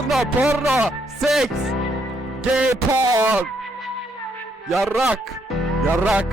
Porno, porno, seks, gay porn. Yarrak, yarrak,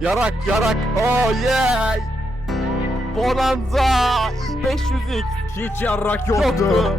yarak, yarak. Oh yeah. Bonanza 500x. Hiç yarrak yoktu. Yoktu.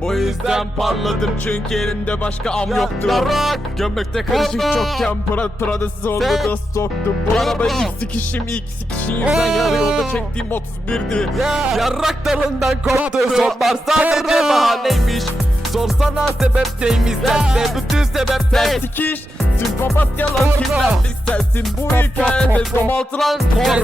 Bu yüzden parladım çünkü elimde başka am yoktu. yarrak. Gömlekte karışık Porno. çokken pra Prada'sız oldu Seks. da soktum. Bu Porno. araba ilk sikişim ilk sikişin yüzden yarı yolda çektiğim 31'di. Ya. Yarrak dalından koptu. Sonlar sadece bahaneymiş. Sorsana sebep neymiş sense bütün sebepler Seks. sikiş. Tüm papatyalar Porno. kirlenmiş sensin bu hikayede domaltılan. Gel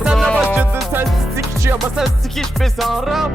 senle başladı sen sikiş ama sen sikiş be sanırım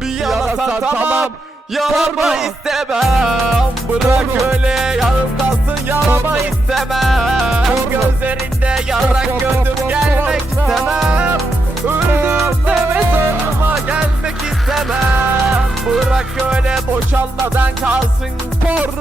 Bir yalasan Yalasan tamam Porno. istemem. Bırak Porno. öyle yarım kalsın. Yalama Porno. istemem. Porno. Gözlerinde Porno, gördüm. Porno, gelmek istemem. Öldüğümde mezarıma gelmek istemem. Bırak öyle boşalmadan kalsın. Pop,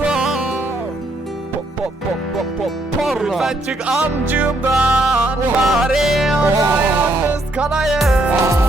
porno. Lütfen çık amcımdan. Oh. Bari ona Oh. yalnız kalayım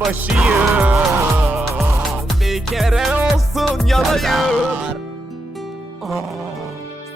başıyım. Bir kere olsun yanayım.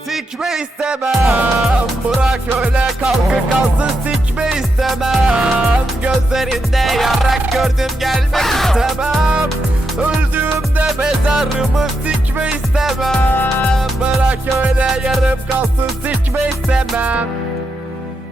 Sikme istemem. Bırak öyle kalkıp kalsın sikme istemem. Gözlerinde yarak gördüm gelmek istemem. Öldüğümde mezarımı sikme istemem. Bırak öyle yarım kalsın sikme istemem.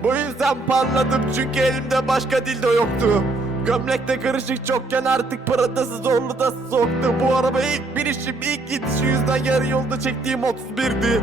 Bu yüzden parladım çünkü elimde başka dildo yoktu Gömlekte karışık çokken artık paradası zorlu da soktu. Bu araba ilk binişim ilk gidişi yüzden yarı yolda çektiğim 31'di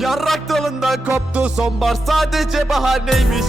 Yarrak dalından koptu sonbahar sadece bahaneymiş.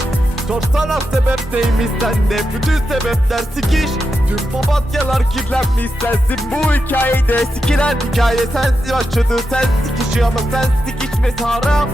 Sorsana sebep neymiş sende bütün sebepler sikiş. Tüm papatyalar kirlenmiş sensin bu hikayede. Sikilen hikaye sensin başladı sen sikişi ama sen sikişmesi haram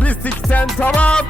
bir siksen tamam